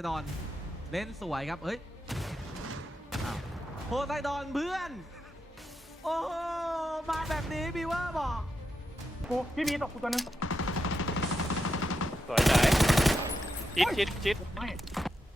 ดอนเล่นสวยครับเอ้ยอ้าวโพไซดอนเพื่อน โอ้โหมาแบบนี้บีว่าบอกกูพี่มีตกกูตัวนึงสวยใจชิดชิดชิดไม่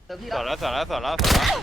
เติมที่สแล้ววยแล้วสวยแล้วสวยแล้วสวยแล้ว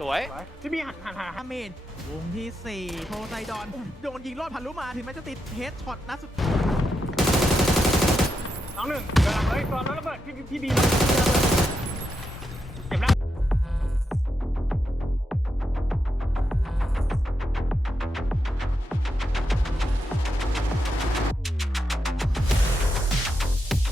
สวยสวยพี่มีหันหันหันหัอานเมนวงที่ 4 โพไซดอนโดนยิงรอดพันลุมาถึงแม้จะติดเฮดช็อตนัดสุดน้องหนึ่งเดี๋ยวหลังเฮ้ยตัวแล้วระเบิดพี่พี่บีระเบิด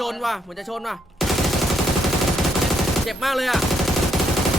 ชนว่ะเหมือนจะชนว่ะเจ็บมากเลยอะ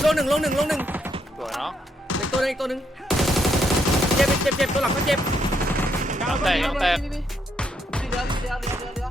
ลงหนึ่งลงหนึ่งลงหนึ่งสวยเนาะอีกตัวหนึงอีกตัวหนึงเจ็บเจ็บเจ็บตัวหลังก็เจ็บน้องแตกน้องแตกเรือเรือเรือเรือเรือ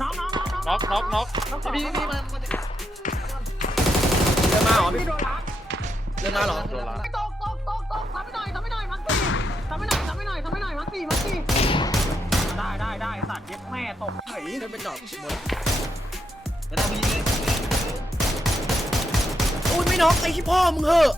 น้องน้องน้องน็อกน็อกน็อกน้องสองพี่น้องพี่สองมาเดินมาเหรอพี่พี่โดนล้างเดินมาเหรอโดนละตกตกตกตกทำไม่หน่อยทำไม่หน่อยมักซี่ทำไม่หน่อยทำไม่หน่อยทำไม่หน่อยมักซี่มักซี่ ได้ได้ได้สัตว์เย็บแม่ตกเฉยเดินไปจอดบนแล้วเรามีเลยอุ้ยไม่น็อกไอ้ขี้พ่อมึงเหอะ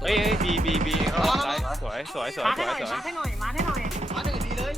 เฮ้ยเฮ้ยบีบีบีเข้าหลังซ้ายสวยสวยสวยมาสให้วยหน่อยสวยมาให้หน่อยมาให้หน่อยมาหนึ่งดีเลย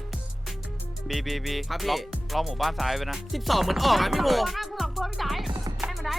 บีบีบีครับล็อกพี่ล็อกหมู่บ้านซ้ายไปนะสิบสองเหมือนออกนะพี่โบหน้ากูหลังตัวพี่จ๋ายให้มันได้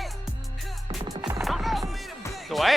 น้องหนึ่งสวย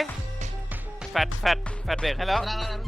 แฟดแฟดแฟดเบรกให้แล้วแล้วแล้ว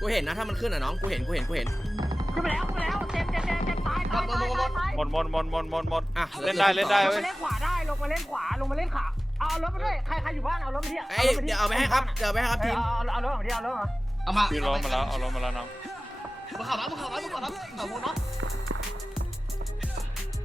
กูเห็นนะถ้ามันขึ้นอะน้องกูเห็นกูเห็นกูเห็น ขึ้นไปแล้วขึ้นไปแล้วเจ็บเจ็บเจ็บเจ็บตายตายตายตายตายหมดหมดหมดหมดหมดหมด อะเล่นได้เล่นได้ ลงเว้มายเล่นขวาได้ลงมาเล่นขวาลงมาเล่นขาเอารถมาด้วยใครใครอยู่บ้านเอารถมาที่เอ้ยเดี๋ยวเอาไปให้ครับเดี๋ยวเอาไปให้ครับเอาทีม เอาเอารถมาที่เอารถมาเอามาพี่ล้อมาแล้วเอาล้อมาแล้วน้องมาขับมามาขับมามาขับมาขับวนเนาะ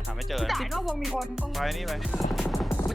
หาไม่เจอจ่ายนอกวงมีคนไปนี่ไป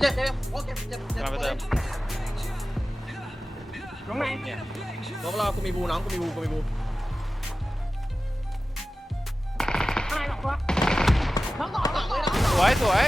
เจ็บเจ็บโอ้เจ็บเจ็บเจ็บกำลังไปเติมลงไหนเนี่ยลงรอกูมีบูน้องกูมีบูกูมีบู วยสวย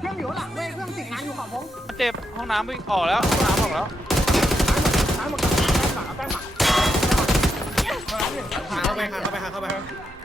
เครื่องอยู่หลังเว้ยเครื่องติดงานอยู่ฝั่งผมมันเจ็บห้องน้ำวิ่งออกแล้วห้องน้ำออกแล้วซ้ายหมดซ้ายหมดแต้มหมาแต้มหมาหาเข้าไปหาเข้าไปหาเข้าไป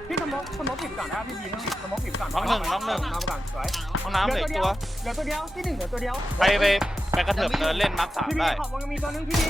พี่สมกสมกผิดก่อนนะพี่บีต้องผิดสมกผิดก่อนเอาก่อนสวยห้องน้ำเหลืออกตัวเหลือตัวเดียวที่หนึ่งเหลือตัวเดียวไปไปไปกระเถิบเนินเล่นมาร์คสามพี่บีได้ขอบวงยังมีตัวนึงพี่บี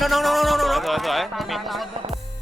น้องน้องน้องน้องน้องน้องสวยสวยตายตายตาย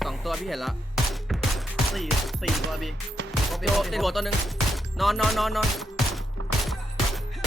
สองตัวพี่เห็นแล้วสี่สี่ตัวบีโยติดหัวตัวหนึ่ง นอนนอนนอนนอน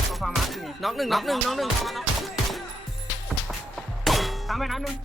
เอาความมาพี่บีน็อกหนึ่งน็อกหนึ่งน็อกหนึ่งทำไปนัดนึง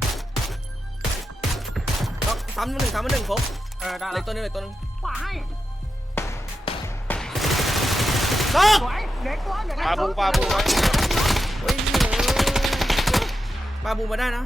น็อกซ้ำมาหนึ่งซ้ำมาหนึ่งครบเออได้เหล็กตัวหนึงเหล็กตัวหนึงขวาให้น็อกสวยเล็กตัวเดี๋ยวปลาบูปลาบูไว้เฮ้ยปลาบูมาได้นะ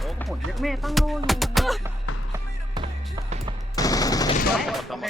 โอ้โหเล็กเมตั้งโลอยู่สวยโอเค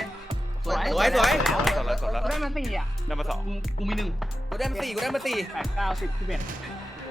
สวยสวยสวย สดแล้วสดแล้วได้มาสี่อะได้มาสองกูกูมีหนึ่งกูได้มาสี่กูได้มาสี่แปดเก้าสิบสิบเอ็ด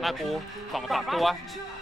หน้ากูสองสามตัว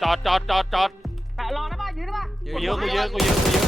จอดจอดจอดจอดแปะรอได้ป่ะยืนได้ป่ะกูเยอะกูเยอะกูเยอะกูเยอะ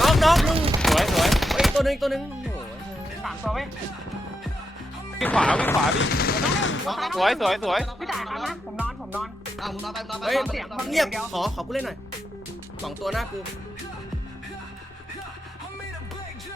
น็อกน็อกหนึ่งสวยสวยเฮ้ยตัวหนึงตัวหนึงโอ้โหสามตัวเว้ยวิ่งขวาวิ่งขวาพี่สวยสวยสวยพี่จ่ายครับนะผมนอนผมนอนอะมึงนอนไปนอนไปเฮ้ยเสียง เงียบขอขอกูเล่นหน่อยสองตัวหน้ากู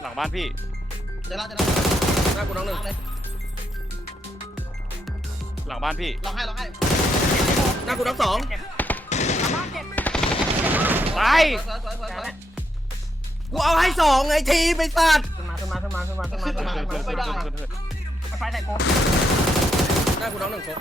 หลังบ้านพี่ เดี๋ยวเราจะเราหน้ากูน้องหนึ่งเลยหลังบ้านพี่ เราให้เราให้หน้ากูน้องสองเจ็บทำบ้านเจ็บตาย สวยสวยสวยสวย กูเอาให้สองไงทีไปสัตว์ขึ้นมาขึ้นมาขึ้นมาขึ้นมาขึ้นมาขึ้นมาขึ้นมาขึ้นมาขึ้นมาไปใส่กูหน้ากูน้องหนึ่งครบ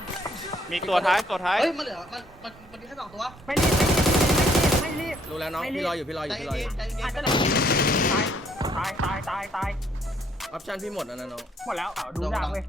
มีตัวท้ายตัวท้าย เฮ้ยมันเหลือมันมันมันมีแค่สองตัวไม่รีบไม่รีบไม่รีบรู้แล้วน้องพี่รออยู่พี่รออใจยู่พี่รออเย็ยู่นใจเย็อาจนจะตาย ตายตายตายตายออปชั่นพี่หมดแล้วนะน้อง หมดแล้วดูยากเว้ย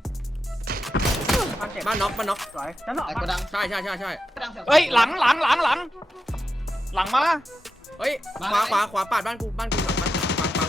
มันเจ็บบ้านน็อกบ้านน็อกสวยชั้นสองไอ้กระดังใช่ใช่ใช่ใช่กระดังเสียงเฮ้ยหลังหลังหลังหลังหลังมาเฮ้ยขวาขวาขวาปาดบ้านกูบ้านกูหลังบ้านขวาขวาขวา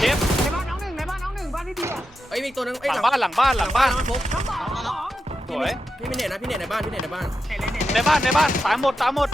เจ็บในบ้านน้องหนึ่งในบ้านน้องหนึ่งบ้านพี่พี่อะเฮ้ยมีตัวหนึงหเอ้ยลังบ้านหลังบ้านหลังบ้านน้องพกชั้นสองชั้นสองสวยพี่ไม่เน็ตนะพี่เน็ตในบ้านพี่เน็ตในบ้านเน็ตเลยเน็ตในบ้านในบ้านตายหมดตายหมด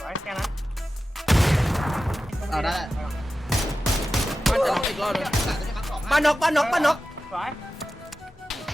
สวยแค่นั้นเอาได้ บ้นจะนอกอีกรอบนานกบ้านกบ้านก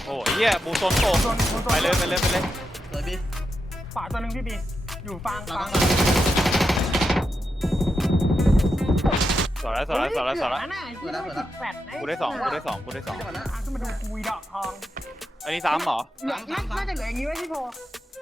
โอ้ยเหี้ยบูโซนโตโไปเลยไปเลยไปเลยเกิดดิป่าตัวนึงพี่บีอยู่ฟางฟางสอนแล้วสอนแล้วสอนแล้วสอนแล้วกูได้สองกูได้สองกูได้สองอันนี้สามหรอน่าจะเหลืออย่างงี้ไว้พี่โพ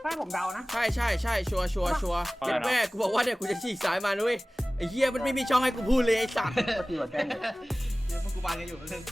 ถ้าให้ผมเดานะ ใช่ใช่ใช่ชัวร์ชัวร์ชัวร์เอาเจ็ไงดเนอะแม่กูบอกว่าเนี่ยกูจะฉีกสายมาด้วยไอ้เหี้ยมันไม่มีช่องให้กูพูดเลยไอ้สัตว์ตีหัวใจเดี๋ยวพวกกูบานกันอยู่นิดนึง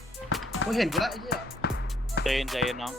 กูเห็นกูแล้วไอ้เหี้ยเจนเจนน้อง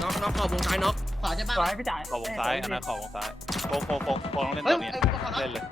น็อกน็อกขอบวงซ้ายน็อกขวาใช่ปะสวยพี่จ่ายขอบวงซ้ายอันนั้นขอบวงซ้ายโค้งโค้งโค้งโค้งต้องเล่นเฮ้ตัยวนี้ไอ้พวกเขาเล่นเลย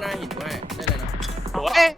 หน้าหินด้วยได้เลยนะสวยเอ๊ะ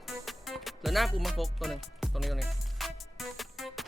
เหลือหน้ากูมาโฟกตัวหนึ่งตรงนี้ตรงนี้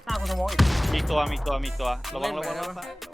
หน้าคุณสมองอีกมีอีกตัวมีอีกตัวมีอีกตัวระวังเล่ระนวังไประวัง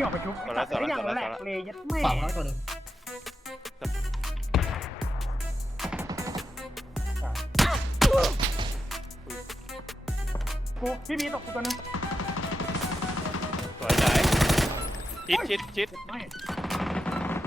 พี่ออกไปชุบสวยแล้วสวยแล้วอย่างสวยแล้วแหลกเลยยัดแม่ขวามาตัวหนึ่งกูพี่มีตกกูตัวนึงสวยใจชิดชิดชิดไม่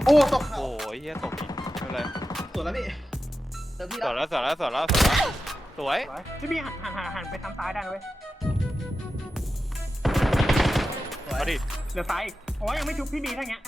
โอ้ตกโอ้ยเฮียตกอีกไม่เป็นไรสวยแล้วพี่เติมพี่สแล้ววยแล้วสวยแล้วสวยแล้วสวยแล้วสวยสวยพี่มีหันหันหันหันไปทางซ้ายได้เว้ยมาดิเหลือซ้ายอีก โอ้ยยังไม่ชุบพี่บีทั้งเงี้ย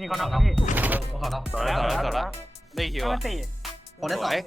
นี่เขาน็อกแล้วพี่โอ้ขอรับสวยแล้วสวยแล้วสวยแล้วได้คิวห้าอะสี่โอ้ได้สสอวงย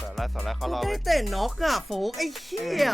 สวยแล้วสวยแล้วเขารอไป ได้แต่น็อกอะโฟกไอ้เหี้ย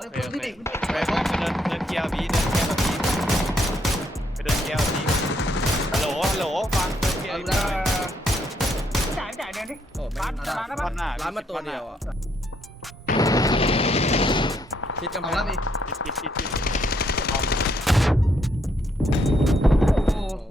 ฮ้ยพี่บิ๊กพี่บิ๊กไปไปไปเดินเดินเกียร์บีเดินเกียร์บีไปเดินเกียร์บีฮัลโหลฮัลโหลฟังเดินเกียร์บีเออจ่ายจ่ายเดินดิโอ้ไม่ร้านร้านได้ฟัปะนหน้าร้านมาตัวเดียวอะชิดกำแพเอาแล้วงพี่ชิดชิดชิดโอ้โห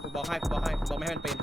กูบอกให้กูบอกให้กูบอกไม่ให้มันเป็น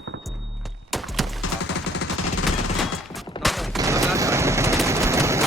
น็อกหนึ่งรับแล้ว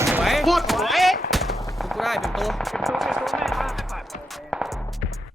สวยโคตรสวยกู ได้เป็นตัวเป็นตัวเป็นตัวแม่มากไปไป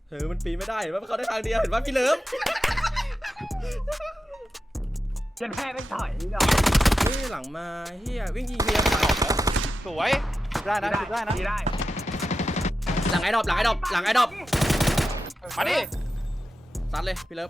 เฮ้ยมันปีนไม่ได้เห็นว่าเขาได้ทางเดียวเห็นว่าพี่เลิฟจนแพ้ไม่ถอยดอกเฮ้ยหลังมาเฮียวิ่งยิงเฮียไปสวยได้นะได้นะดีได้หลังไอ้ดอบหลังไอ้ดอบหลังไอ้ดอบมาดิซัดเลยพี่เลิฟ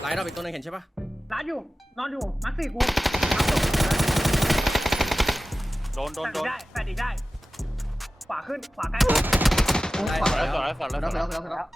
หลังไอ้ดอบอีกตัวหนึงเห็นใช่ปะร้านอยู่นอนอยู่มักสี่กูโดนโดนแฟดโดอีกนได้แฟดอีกได้ ขวาขึ้นขวาใกล้ได้ขวาสวยแล้แล้ววสวยแล้วสวยแล้แล้ววแล้วแล้ว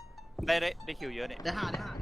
ได้ได้ได้คิวเยอะเนี่ยได้ห้าได้ห้า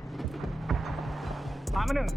ร้านมาหนึ่ง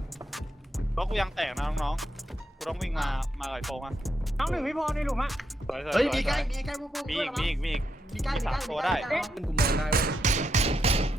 เพราะกูยังแตกนะน้องๆกูต้องวิ่งมามาไอ้โฟงอะน้องหนึ่งพี่พอในหลุมอะสวยสวยเฮ้ยสวยมีใกล้มีใกล้พวกพวกมีอีกมีอีกมีอีกมีใกล้มีใกล้เป็นกูมองได้เว้ย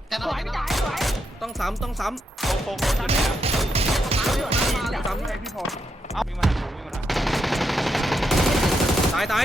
แต่สเราวยไม่พี่ได้จ่ายสวยต้องซ้ำต้องซ้โฟงโฟงโฟงจุดไหนครับจำเลยพี่พอเอ้าวิ่งมาทางกูวิ่งมาทางกูำตายตาย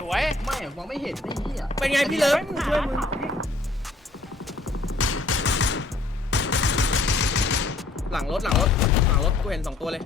สวยไม่มองไม่เห็นไอ้เหี้ยเป็นไงพี่เลิฟมึงหาช่วยมึงเขาดิหลังรถหลังรถหลังรถกูเห็นสองตัวเลย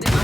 ได้ไหม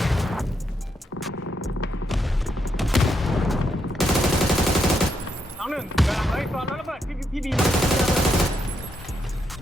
น้องหนึ่งเดินหลังเลยตัวรถระเบิดพี่พี่บี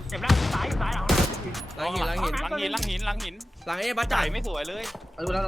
เจ็บแล้วซ้ายซ้ายหลังหลังหลังหินหลังหินหลังหินหลังหินหลังหินหลังไอ้บ้าจ่าจ่ายยไม่สวยเลย เออแล้ว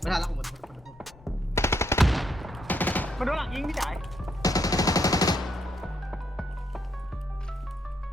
ไม่ทันแล้วผมมาโดนหลังยิงพี่จ่าย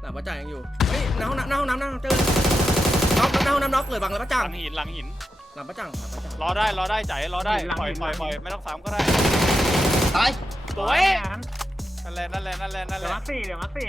หลังบ้าจ่ายยังอยู่เฮ้ยหน้าห้องน้ำหน้าห้องน้ำหน้าห้องเจอน็อกหน้าห้องน้ำน็อกเลยบังเลยบ้าหจ่างลังหินหลังหิน หลังบ้าจ่างหลังบ้าจ่างรอได้รอได้จ่ายรอได้ปล่อยปล่อยปล่อยไม่ต้องซ้ำก็ได้ตายสวยนั่นแหละนั่นแหละนั่นแหละนั่นเหแหลือละมักสี่เหลือมักสี่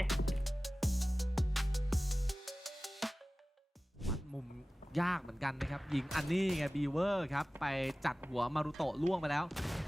ยากเหมือนกันนะครับ ยิงอันนี้ไงบีเวอร์ครับ ไปจัดหัวมารุโตะล่วงไปแล้ว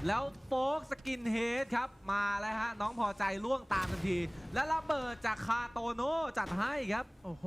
แล้วโฟกสกินเฮดครับ มาแล้วฮะ น้องพอใจล่วงตามทันที และระเบิดจากคาโตโน่จัดให้ครับ โอ้โห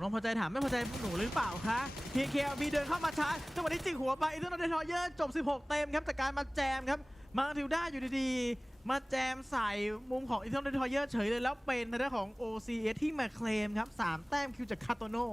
น้องพอใจถามไม่พอใจหนูหรือเปล่าคะ PKLB เดินเข้ามาชาร์จจังหวะนี้จิกหัวไปอินเตอร์เนทเยอร์จบ 16 เต็มครับจากการมาแจมครับมาทิวด้าอยู่ดีๆ มาแจมใส่มุมของอินเตอร์เนทเยอร์เฉยเลยแล้วเป็นทางด้านของ OCS ที่มาเคลมครับ3แต้มคิวจากคาโตโน่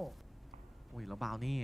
อุ้ยแล้วบาวนี่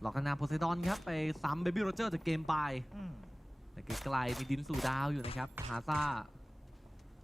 หลอกกันนาโพไซดอนครับ ไปซ้ำเบบี้โรเจอร์จากเกมไป อืมแต่ไกลๆมีดินสู่ดาวอยู่นะครับฮาซ่า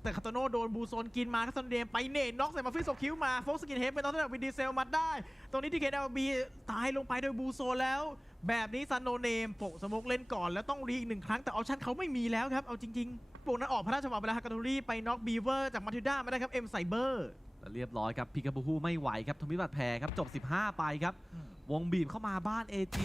แต่คาโตโน่โดนบูโซนกินมาครับซอนเดมไปเนตน็อกใส่มาฟิสบคิวมาโฟกสกินเฮดเป็นตอนที่แบบวินดีเซลมาได้ ตรงนี้ที่เคดบีตายลงไปโดยบูโซนแล้ว แบบนี้ซันโนเนมโปะสโมกเล่นก่อนแล้วต้องรีอีกหนึ่งครั้งแต่ออปชั่นเขาไม่มีแล้วครับ เอาจริงๆโปะนั้นออกพระราชวังไปแล้วฮักกาทูรี่ไปน็อกบีเวอร์จากมาทิวด้าไม่ได้ครับเอ็มไซเบอร์แล้ว เรียบร้อยครับพิกาบูฮูไม่ไหวครับทมิบัตรแพ้ครับจบ 15 ไปครับอืมวงบีบเข้ามาบ้าน AG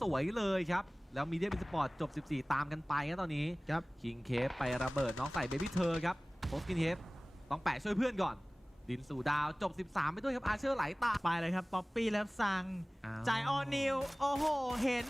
สวยๆเลยครับ แล้วมีเดียบิสปอร์ตจบ 14 ตามกันไปนะตอนนี้ครับคิงเคฟไประเบิดน้องใส่เบบี้เธอครับโพสกินเฮฟต้องแปะช่วยเพื่อนก่อน ดินสู่ดาวจบ 13 ไปด้วยครับอาเชอร์ไหลตามไปเลยครับป๊อปปี้แล้วสั่งจ่ายออนิวโอ้โห เห็น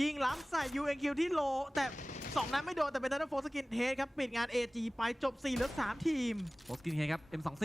ยิงล้ำใส่ UNQ ที่โล แต่2นั้นไม่โดนแต่เป็นดันโฟสกินเทสครับปิดงาน AG ไปจบ4เหลือ3ทีมโพสกินเฮฟครับ M24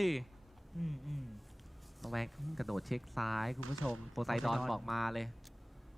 อืมอืมต้องแวกกระโดดเช็คซ้ายคุณผู้ชมโพไซดอนโพไซดอนบอกมาเลย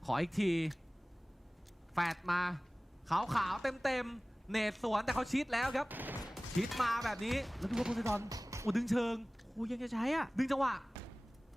ขออีกที แฟดมา ขาวขาวๆเต็มเต็มๆเนตสวนแต่เขาชิดแล้วครับ ชิดมาแบบนี้แล้วดูว่าโพไซดอนอูดึงเชิงกูยังจะใช้อะ ดึงจังหวะ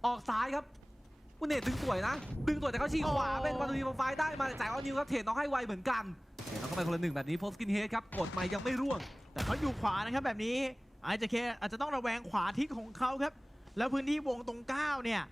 ออกซ้ายครับอุเนตดึงสวยนะ ดึงสวยแต่เขาฉีกขวาโอ้ เป็นวันทีโปรไฟล์ได้มาแต่จ่ายออนิวครับเทรดน้องให้ไวเหมือนกันเทรดน้องเข้าไปคนละหนึ่งแบบนี้โพสกินเฮดครับกดมายังไม่ร่วง แต่เขาอยู่ขวานะครับแบบนี้ ไอเจเคอาจจะต้องระแวงขวาทิศของเขาครับ แล้วพื้นที่วงตรงก้าวเนี่ย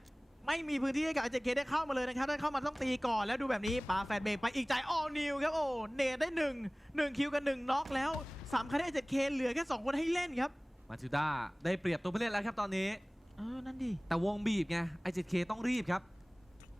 ไม่มีพื้นที่ให้กับไอเจเคได้เข้ามาเลยนะครับถ้าเข้ามาต้องตีก่อนแล้วดูแบบนี้ปาแฟนเบรกไปอีกใจออนิวครับโอ้เนตได้หนึ่งหนึ่งคิวกับหนึ่งน็อกแล้วสามคะแนนไอเจเคเหลือแค่สองคนให้เล่นครับมาทิวด้าได้เปรียบตัวผู้เล่นแล้วครับตอนนี้เออนั่นดิแต่วงบีบไงไอเจ็ดเคต้องรีบครับโ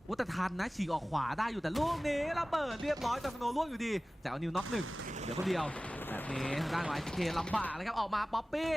อ้แต่ทันนะฉีกออกขวาได้อยู่แต่ลูกนี้ระเบิดเรียบร้อยแต่สโนว์ล่วงอยู่ดีแต่เอานิวน็อกหนึ่งเดี๋ยวคนเดียวแบบนี้ทางด้านของไอเจ็ดเคลำบากเลยครับออกมาป๊อปปี้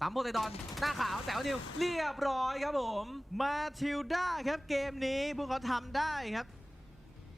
สามโพไซดอนหน้าขาวแต่เอานิวเรียบร้อยครับผมกับมาทิลด้าครับเกมนี้พวกเขาทำได้ครับ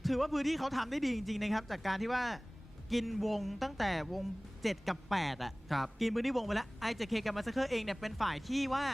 ถือว่าพื้นที่เขาทำได้ดีจริงๆนะครับ จากการที่ว่ากินวงตั้งแต่วง 7 กับ 8 อะครับกินพื้นที่วงไปแล้วไอเจเคกับมาสเคอร์เองเนี่ยเป็นฝ่ายที่ว่า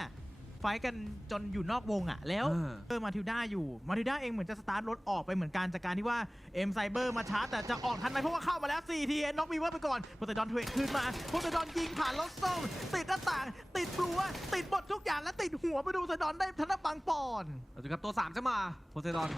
ไฟท์กันจนอยู่นอกวงอะ แล้วเออเออมาทิลด้าอยู่ มาทิลด้าเองเหมือนจะสตาร์ทรถออกไปเหมือนกันจากการที่ว่าเอ็มไซเบอร์มาชาร์จแต่จะออกทันไหมเพราะว่าเข้ามาแล้ว4ทีน็อกวีเวอร์ไปก่อนโพไซดอนเทรดคืนมาโพไซดอนยิงผ่านรถส้มติดหน้าต่าง ติดรั้วติดบททุกอย่างและติดหัวไปดูโพไซดอนได้ธนบังปอน เอาดูครับตัว3จะมาโพไซดอน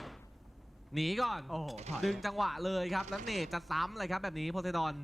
หนีก่อน โอ้โหถอยดึงจังหวะเลยครับ แล้วเนตจะซ้ำเลยครับแบบนี้โพไซดอน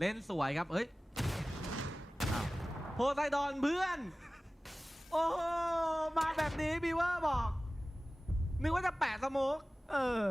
เล่นสวยครับ เฮ้ยโพไซดอนเพื่อน โอ้โหมาแบบนี้บีเวอร์บอก นึกว่าจะแปะสโมกเออ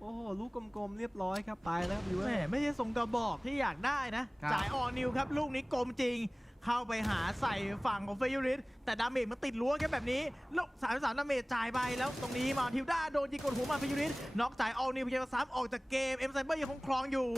โอ้โหลูกกลมๆเรียบร้อยครับไปแล้วบีเวอแหมร์ไม่ใช่ทรงกระบอกที่อยากได้นะ ครับ จ่ายออนิวครับ ลูกนี้กลมจริง เข้าไปหาใส่ฝั่งของเฟยูริสแต่ดาเมจมันติดรั้วแค่แบบนี้ลูกสามสามดาเมจจ่ายไปแล้วตรงนี้มาทิวด้าโดนยิงกดหัวมาเฟยูริสน็อกจ่ายออนิวพยายามจะซ้ำออกจากเกม เอ็มไซเบอร์ยังคงครองอยู่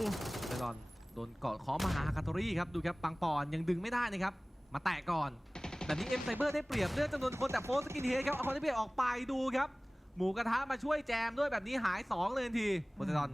โพไซดอนโดนกอดคอมาหาฮาคาโตรี่ครับดูครับปังปอนยังดึงไม่ได้นะครับ มาแตะก่อน แบบนี้เอ็มไซเบอร์ได้เปรียบเรื่องจำนวนคนแต่โฟสกินเฮดครับเอาคอนเทเบียออกไปดูครับ หมูกระทะมาช่วยแจมด้วยแบบนี้หาย 2 เลยทันทีโพไซดอน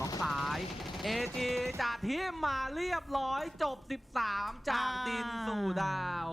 ล็อกสายเอจีจากทีมมาเรียบร้อยจบ 13 จากดินสู่ดาว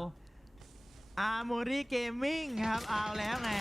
อาร์มอรี่เกมมิ่งครับเอาแล้วไง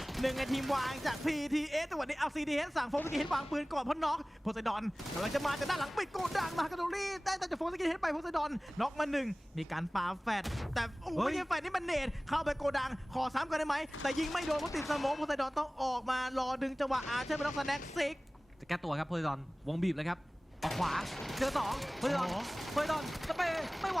หนึ่งในทีมวางจาก PTS แต่วันนี้เอา CDS สั่งโฟสกิเฮดวางปืนก่อนเพราะน็อกโพไซดอนกำลังจะมาจากด้านหลังปิดโกดังมาคาโดรี่ได้แต่จากโฟสกิเฮดไปโพไซดอนน็อกมาหนึ่งมีการปาแฟดแต่โอ้โหเฮ้ยไม่ใช่แฟดนี่มันเนตเข้าไปโกดังขอซ้ำกันได้ไหม แต่ยิงไม่โดนเพราะติดสโมองโพไซดอนต้องออกมารอดึงจังหวะอาร์เชอร์ไปน็อกสแน็คซิกจะแก้ตัวครับโพไซดอนวงบีบเลยครับออกขวาเจอสองโพไซดอนโอ้โหโพไซดอนสเปย์ไม่ไหว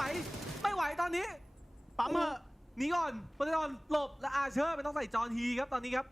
ไม่ไหวตอนนี้ปั๊มเถอะ หนีก่อนโพไซดอนหลบและอาเชอร์ไม่ต้องใส่จอห์นฮีครับตอนนี้ครับ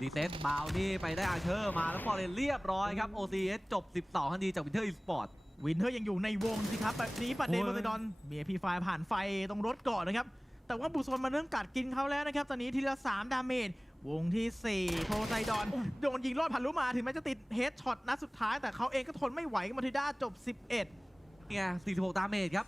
ดีเซนบาวนี่ไปได้อาเชอร์มาแล้วฟอร์เรนเรียบร้อยครับ OCS จบ 12ทันทีจากวินเทอร์อีสปอร์ตวินเทอร์ยังอยู่ในวงสิครับแบบนี้ปัดเดนโอ้ยโพไซดอนมีพีไฟผ่านไฟตรงรถก่อนนะครับแต่ว่าบุษนมาเริ่มกัดกินเขาแล้วนะครับ ตอนนี้ทีละ 3 ดาเมจวงที่ 4 โพไซดอน โดนยิงรอดผ่านรู้มา ถึงแม้จะติดเฮดช็อตนัดสุดท้าย แต่เขาเองก็ทนไม่ไหวกับมาทิด้าจบ 11ไง46 ดาเมจครับ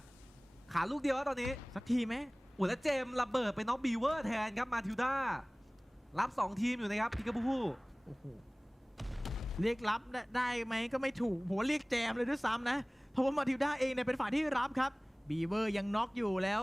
ขาลูกเดียวแล้วตอนนี้ สักทีไหม อุ้ยแล้วเจมส์ระเบิดไปน็อกบีเวอร์แทนครับมาทิวด้ารับ 2 ทีมอยู่นะครับพิกาบูฮูโอ้โหเรียกรับได้ได้ไหมก็ไม่ถูกผมว่าเรียกแจมเลยด้วยซ้ำนะเพราะว่ามาทิวด้าเองเนี่ยเป็นฝ่ายที่รับครับบีเวอร์ยังน็อกอยู่แล้ว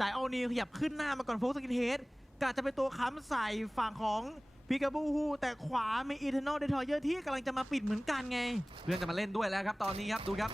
จ่ายเอานีขยับขึ้นหน้ามาก่อนโฟกสกินเฮดกะจะเป็นตัวค้ำใส่ฝั่งของพิกาบูฮูแต่ขวามีอีเทอร์นอลเดทอยเยอร์ที่กำลังจะมาปิดเหมือนกันไง เพื่อนจะมาเล่นด้วยแล้วครับตอนนี้ครับดูครับ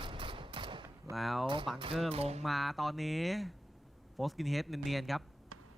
แล้วบังเกอร์ลงมาตอนนี้โฟ สกินเฮดเนียนๆครับ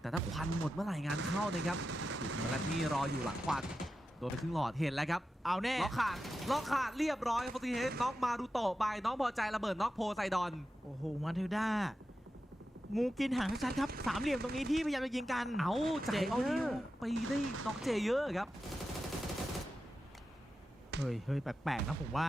แต่ถ้าควันหมดเมื่อไหร่งานเข้านะครับและที่รออยู่หลังควันโดนไปครึ่งหลอดเห็นแล้วครับเอาแน่ล็อกขาดล็อกขาดเรียบร้อยโฟสกินเฮดน็อกมาดูโตะไปน้องพอใจระเบิดน็อกโพไซดอนโอ้โหมาทิวด้างูกินหางชัดๆครับสามเหลี่ยมตรงนี้ที่พยายามจะยิงกันเอาจ่ายเอาเจเยดิอวร์ไปได้น็อกเจเยอร์ครับเฮ้ยเฮ้ยแปลกๆนะผมว่า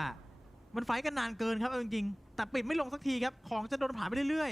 มันไฟท์กันนานเกินครับเอาจริงๆแต่ปิดไม่ลงสักทีครับ ของจะโดนผ่านไปเรื่อย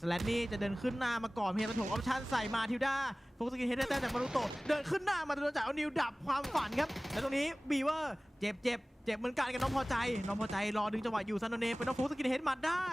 สแลตนี่จะเดินขึ้นหน้ามาก่อนพยายามจะถกออปชั่นใส่มาทิวด้าโฟกสกินเฮดได้แต้มจากมารุโตะเดินขึ้นหน้ามาโดนจากเอานิวดับความฝันครับแล้วตรงนี้บีเวอร์เจ็บเจ็บเจ็บเหมือนกันกับน้องพอใจน้องพอใจรอดึงจังหวะอยู่ซันโนเนเป็นน้องโฟกสกินเฮดมาได้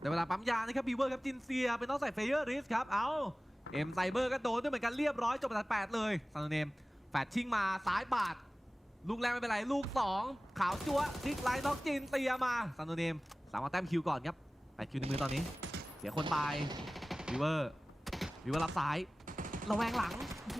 แต่เวลาปั๊มยานะครับบีเวอร์ครับจินเซียเป็นต้องใส่เฟเยอร์ริสครับเอาเอ็มไซเบอร์ก็โดนด้วยเหมือนกันเรียบร้อยจบอันดับแปดเลยซานโนเนมแฟดชิงมาซ้ายบาดลูกแรกไม่เป็นไรลูก 2 ขาวจั๊วทิกไลน์น็อกจินเตียมาซานโนเนมสามารถแต้มคิวก่อนครับแปดคิวในมือตอนนี้ สียคนตายบีเวอร์บีเวอร์รับซ้ายระแวงหลัง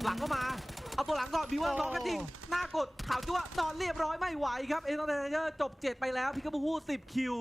หลังก็มา เอาตัวหลังก่อนบีเวอร์โอ้น้องก็จริง หน้ากดขาวจั๊วนอนเรียบร้อยไม่ไหวครับเอ็นเตอร์เทนเจอร์จบ 7 ไปแล้วพิกาบูฮู10 คิว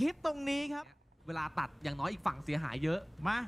ฮิตตรงนี้ครับ เวลาตัดอย่างน้อยอีกฝั่งเสียหายเยอะ มา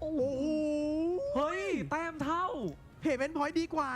โอ้โหเฮ้ย แต้มเท่า เพจเป็นพอยต์ดีกว่า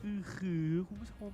คือคือคุณผู้ชม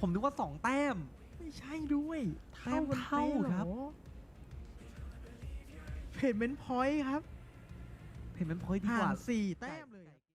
ผมนึกว่า 2 แต้ม ไม่ใช่ด้วยแต้มเท่าครับ เพจเป็นพอยต์ครับเห็นมันพอยดีห่ากว่างสี่แต้ม